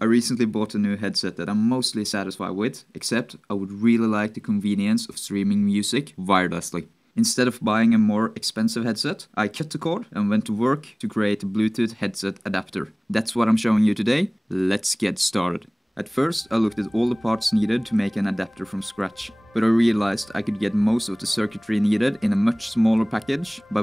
I recently bought a new headset that I'm mostly satisfied with, except I would really like the convenience of streaming music wirelessly. Instead of buying a more expensive headset, I cut the cord and went to work to create a Bluetooth headset adapter. That's what I'm showing you today. Let's get started. At first, I looked at all the parts needed to make an adapter from scratch, but I realized I could get most of the circuitry needed in a much smaller package by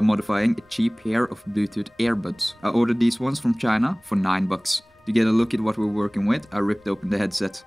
modifying a cheap pair of Bluetooth earbuds. I ordered these ones from China for 9 bucks. To get a look at what we're working with, I ripped open the headset.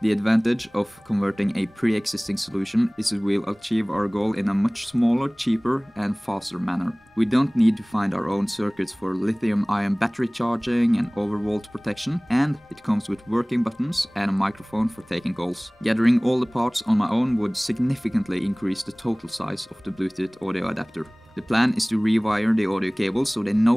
The advantage of converting a pre-existing solution is that we'll achieve our goal in a much smaller, cheaper and faster manner. We don't need to find our own circuits for lithium-ion battery charging and overvolt protection, and it comes with working buttons and a microphone for taking calls. Gathering all the parts on my own would significantly increase the total size of the Bluetooth audio adapter. The plan is to rewire the audio cables so they no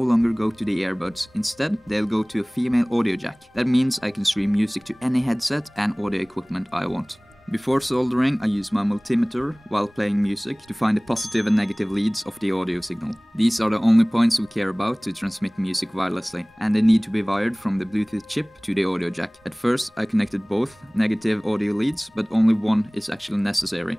longer go to the earbuds. Instead, they'll go to a female audio jack. That means I can stream music to any headset and audio equipment I want. Before soldering, I use my multimeter while playing music to find the positive and negative leads of the audio signal. These are the only points we care about to transmit music wirelessly, and they need to be wired from the Bluetooth chip to the audio jack. At first, I connected both negative audio leads, but only one is actually necessary.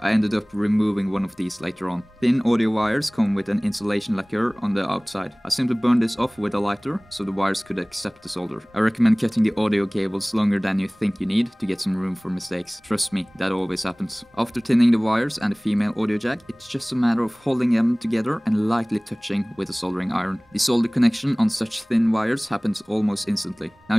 I ended up removing one of these later on. Thin audio wires come with an insulation lacquer on the outside. I simply burned this off with a lighter so the wires could accept the solder. I recommend cutting the audio cables longer than you think you need to get some room for mistakes. Trust me, that always happens. After tinning the wires and the female audio jack, it's just a matter of holding them together and lightly touching with a soldering iron. The solder connection on such thin wires happens almost instantly. Now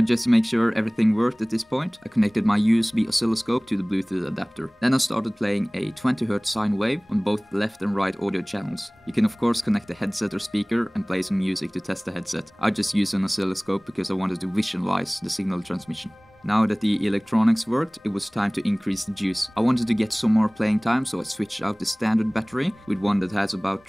just to make sure everything worked at this point, I connected my USB oscilloscope to the Bluetooth adapter. Then I started playing a 20Hz sine wave on both left and right audio channels. You can of course connect a headset or speaker and play some music to test the headset. I just used an oscilloscope because I wanted to visualize the signal transmission. Now that the electronics worked, it was time to increase the juice. I wanted to get some more playing time, so I switched out the standard battery with one that has about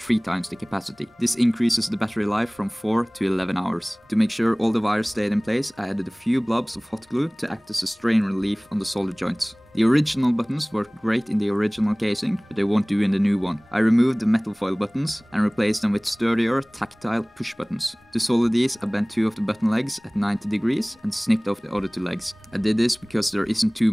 3 times the capacity. This increases the battery life from 4 to 11 hours. To make sure all the wires stayed in place, I added a few blobs of hot glue to act as a strain relief on the solder joints. The original buttons worked great in the original casing, but they won't do in the new one. I removed the metal foil buttons and replaced them with sturdier, tactile push buttons. To solder these, I bent two of the button legs at 90 degrees and snipped off the other two legs. I did this because there isn't too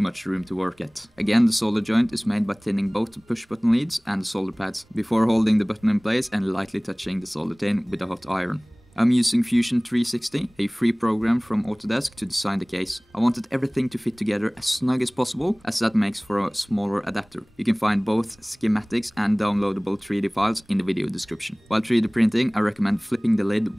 much room to work at. Again, the solder joint is made by tinning both the push button leads and the solder pads, before holding the button in place and lightly touching the solder tin with a hot iron. I'm using Fusion 360, a free program from Autodesk to design the case. I wanted everything to fit together as snug as possible, as that makes for a smaller adapter. You can find both schematics and downloadable 3D files in the video description. While 3D printing, I recommend flipping the lid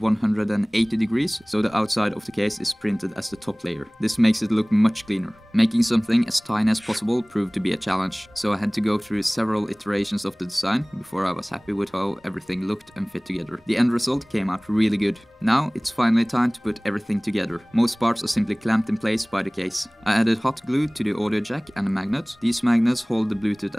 180 degrees, so the outside of the case is printed as the top layer. This makes it look much cleaner. Making something as tiny as possible proved to be a challenge, so I had to go through several iterations of the design before I was happy with how everything looked and fit together. The end result came out really good good. Now it's finally time to put everything together. Most parts are simply clamped in place by the case. I added hot glue to the audio jack and a magnet. These magnets hold the Bluetooth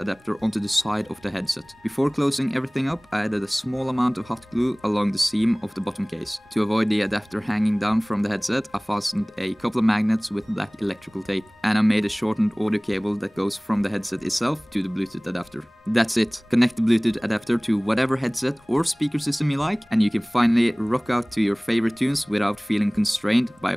adapter onto the side of the headset. Before closing everything up, I added a small amount of hot glue along the seam of the bottom case. To avoid the adapter hanging down from the headset, I fastened a couple of magnets with black electrical tape. And I made a shortened audio cable that goes from the headset itself to the Bluetooth adapter. That's it. Connect the Bluetooth adapter to whatever headset or speaker system you like, and you can finally rock out out to your favorite tunes without feeling constrained by a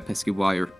pesky wire.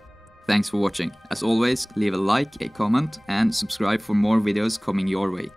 Thanks for watching. As always, leave a like, a comment, and subscribe for more videos coming your way.